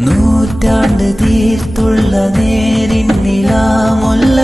നൂറ്റാണ്ട് തീർത്തുള്ള നേരിൻ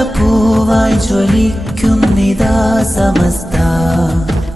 പൂവായി ജ്വലിക്കുന്നിതാ സമസ്ത.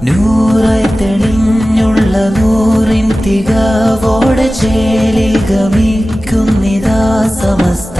നൂറായി തെളിഞ്ഞുള്ള നൂറിൻ തികവോടെ ചേലിൽ ഗമിക്കുന്നിതാ സമസ്ത.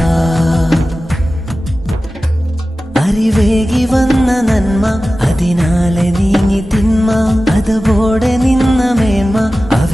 അറിവേകി വന്ന നന്മ അതിനാലെ നീങ്ങി തിന്മ അതുപോലെ നിന്ന മേന്മ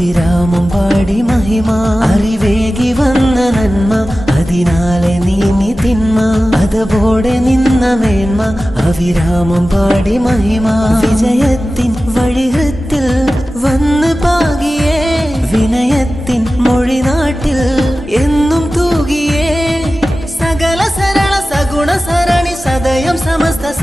അവിരാമം പാടി മഹിമ. അറിവേകി വന്ന നന്മ. അതിനാലെ നീങ്ങി തിന്മ. അതുപോലെ നിന്ന മേന്മ. അവിരാമം പാടി മഹിമ. വിജയത്തിൻ വഴിഹത്തിൽ വന്ന് പാകിയേ. വിനയത്തിൻ മൊഴിനാട്ടിൽ എന്നും തൂകിയേ. സകല സരള സഗുണ സരണി സദയം സമസ്ത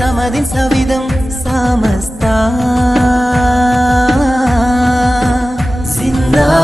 സമതിൻ സവിധം. സമസ്ത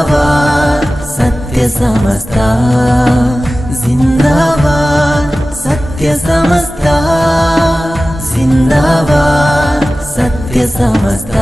സിന്ദാബാദ് സത്യ സമസ്ത സിന്ദാബാദ് സത്യ സമസ്ത സിന്ദാബാദ് സത്യ സമസ്ത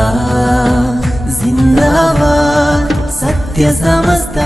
സിന്ദാബാദ് സത്യ സമസ്ത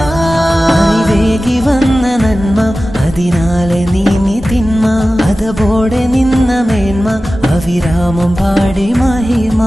വേഗി വന്ന നന്മ അതിനാലെ നീങ്ങി തിന്മ അതുപോലെ നിന്ന മേന്മ അവിരാമം പാടി മഹിമ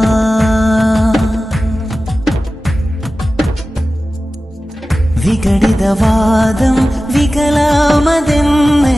വിഘടിതവാദം വികലാമതെന്ന്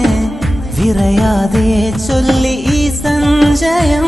വിറയാതെ ചൊല്ലി ഈ സഞ്ചയം.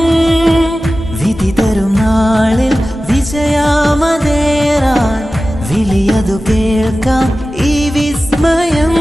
വിധി തരും നാളിൽ വിജയാമതേറാൻ വിളിയതു കേൾക്കാം ഈ വിസ്മയം.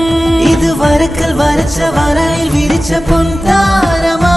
ഇത് വരക്കൽ വരച്ച വരയിൽ വിരിച്ച പൊന്താരമാ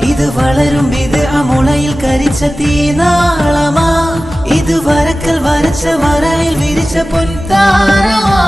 ഇത് വളരും ഇത് അമുളയിൽ കരിച്ച തീനാളമാ. വരക്കൽ വരച്ച വരയിൽ വിരിച്ച പൊൻതാരമാ.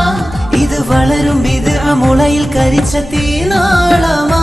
ഇത് വളരും ഇത് അമുളയിൽ കരിച്ച തീനാളമാ.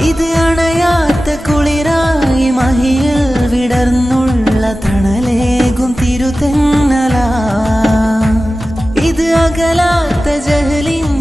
ഇത് അണയാത്ത കുളിരായി മഹിയിൽ വിടർന്നുള്ള തണലേകും തിരുതെന്നലാ. ഇത് അകലാത്ത ജഹലിന്റെ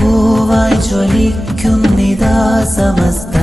പൂവായി ജ്വലിക്കുന്നിതാ സമസ്ത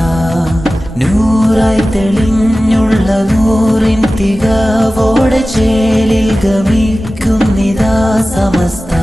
നൂറായി തെളിഞ്ഞുള്ള നൂറിൻ തികവോടെ ചേലിൽ ഗമിക്കുന്നിതാ സമസ്ത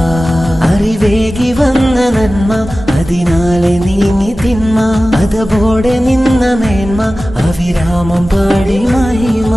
അറിവേകി വന്ന നന്മ അതിനാലെ നീങ്ങി തിന്മ. അതുപോലെ നിന്ന മേന്മ അവിരാമം പാടി മഹിമ.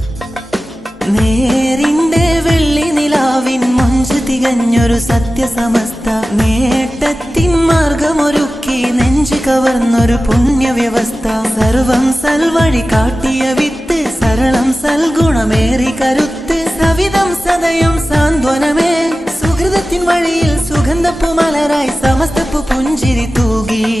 തികഞ്ഞൊരു സത്യസമസ്ത നേട്ടത്തിൻ മാർഗമൊരുക്കി നെഞ്ചു കവർന്നൊരു പുണ്യവ്യവസ്ഥ. സർവം സൽവഴി കാട്ടിയ വിത്ത് സരളം സൽഗുണമേറി കരുത്ത്. സവിധം സദയം സാന്ത്വനമേ. സുഹൃതത്തിൻ വഴിയിൽ സുഗന്ധപ്പു മലരായി സമസ്തപ്പു പുഞ്ചിരി തൂകി.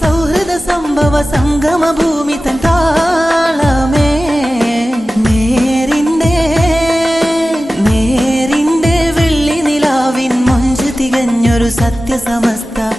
സൗഹൃദ സംഭവ സംഗമ ഭൂമി തൻ താളമേ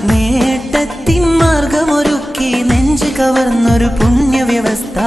നേട്ടത്തിൻ മാർഗമൊരുക്കി നെഞ്ചു കവർന്നൊരു പുണ്യവ്യവസ്ഥ.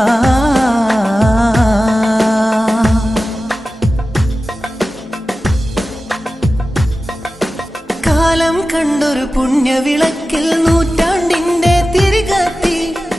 കാലം കണ്ടൊരു പുണ്യവിളക്കിൽ നൂറ്റാണ്ടിന്റെ തിരികത്തി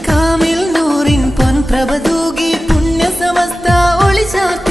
കാമിൽ നൂറിൻ പൊൻപ്രഭ തൂകി പുണ്യസമസ്ത കാസർഗോഡ്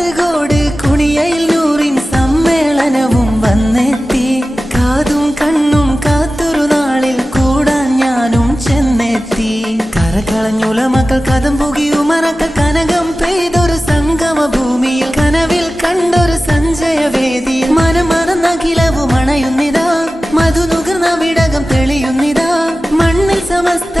മണ്ണിൽ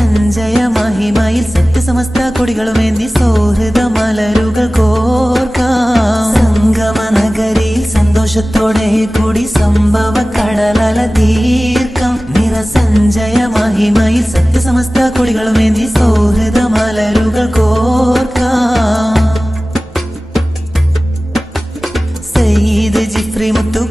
സഞ്ജയ മഹിമയിൽ സത്യസമസ്ത കൊടികളുമേന്തി സൗഹൃദ മലരുകൾ കോർക്കാം. സംഗമ നഗരിയിൽ സന്തോഷത്തോടെ കൂടി സംഭവ കടലല തീർക്കം നിറസഞ്ജയ മഹിമയിൽ സത്യസമസ്ത കൊടികളുമേന്തി സൗഹൃദ മലരുകൾ കോ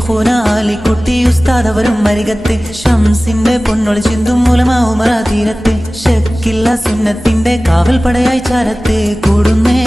ഷെയ്ഖുന ആലിക്കുട്ടി ഉസ്താദവരും മരികത്ത്. ഷംസിന്റെ പൊന്നൊളി ചിന്തും മൂലമാവുമറ തീരത്ത്. ഷക്കില്ല സുന്നത്തിന്റെ കാവൽ പടയായി ചാരത്ത്. കൂടുന്നേ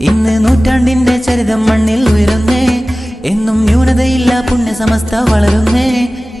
ഇന്ന് നൂറ്റാണ്ടിന്റെ ചരിതം മണ്ണിൽ ഉയരുന്നേ. എന്നും ന്യൂനതയില്ല പുണ്യ സമസ്ത വളരുന്നേ.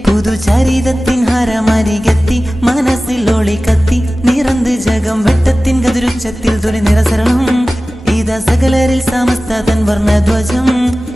പുതുചരിതത്തിൻ ഹരമരികത്തി മനസ്സിൽ ഒളി കത്തി നിറന്ത് ജഗം വെട്ടത്തിൻ കതിരുച്ചത്തിൽ തുണി നിറസരണം ഇത സകലരിൽ സമസ്ത തൻ വർണധ്വജം.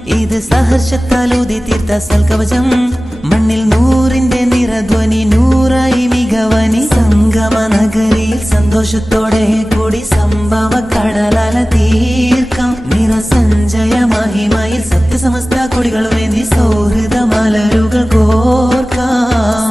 ഇത് സഹർഷത്താലൂതി തീർത്ത സൽകവചം. മണ്ണിൽ നൂറിന്റെ നിറധ്വനി നൂറായി മികവനി. സംഗമ നഗരിയിൽ സന്തോഷത്തോടെ കൂടി സംഭവ കടലാല തീർക്കാം. നിറസഞ്ജയ മഹിമയിൽ സത്യസമസ്ത കൊടികളുമേന്തി സൗഹൃദ മലരുകൾ കോർക്കാം.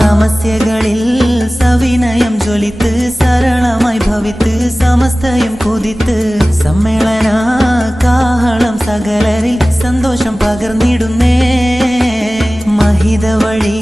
സമസ്യകളിൽ സവിനയം ജ്വലിത്ത് സരളമായി ഭവിത്ത് സമസ്തയും കൊതിത്ത് സമ്മേളന കാഹളം സകലരിൽ സന്തോഷം പകർന്നിടുന്നേ. മഹിത വഴി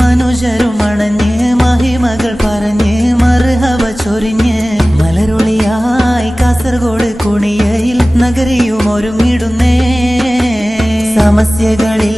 മനുഷ്യരും അണഞ്ഞ് മഹിമകൾ പറഞ്ഞ് മറുഹവ ചൊരിഞ്ഞ് സമസ്യകളിൽ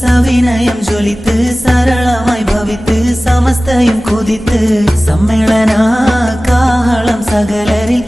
സവിനയം ജ്വലിത്ത് സരളമായി ഭവിത്ത് സമസ്തയും കൊതിത്ത് സമ്മേളന കാഹളം സകലരിൽ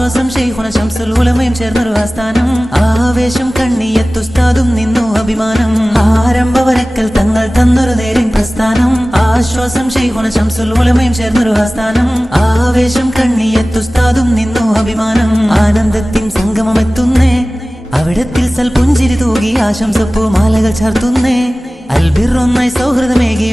ആശ്വാസം ഷെയ്ഖുന ശംസുൽ ഉലമയും ചേർന്നൊരു ആസ്ഥാനം. ആവേശം കണ്ണിയത്തുസ്താദും നിന്നു അഭിമാനം. ആരംഭവരക്കൽ തങ്ങൾ തന്നൊരു നേരം പ്രസ്ഥാനം. ആശ്വാസം ഷെയ്ഖുന ശംസുൽ ഉലമയും ചേർന്നൊരു ആസ്ഥാനം. ആവേശം കണ്ണിയത്തുസ്താദും നിന്നു അഭിമാനം. ആനന്ദത്തിൻ സംഗമമെത്തുന്നേ അവിടത്തിൽ സൽപുഞ്ചിരി തൂകി ആശംസപ്പൂ മാലകൾ ചാർത്തുന്നേ. അൽബിറൊന്നായി സൗഹൃദമേകി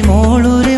മോളൂര്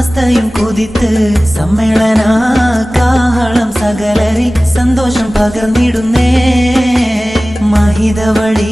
സമസ്തയും കൊതിത്ത് സമ്മേളന കാഹളം സകലരിൽ സന്തോഷം പകർന്നിടുന്നേ. മഹിത വഴി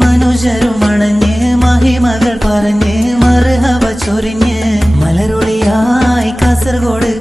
മനുഷ്യരും അണഞ്ഞ് മഹിമകൾ പറഞ്ഞ് മറുഹവ ചൊരിഞ്ഞ് മലരൊളിയായി കാസർഗോഡ്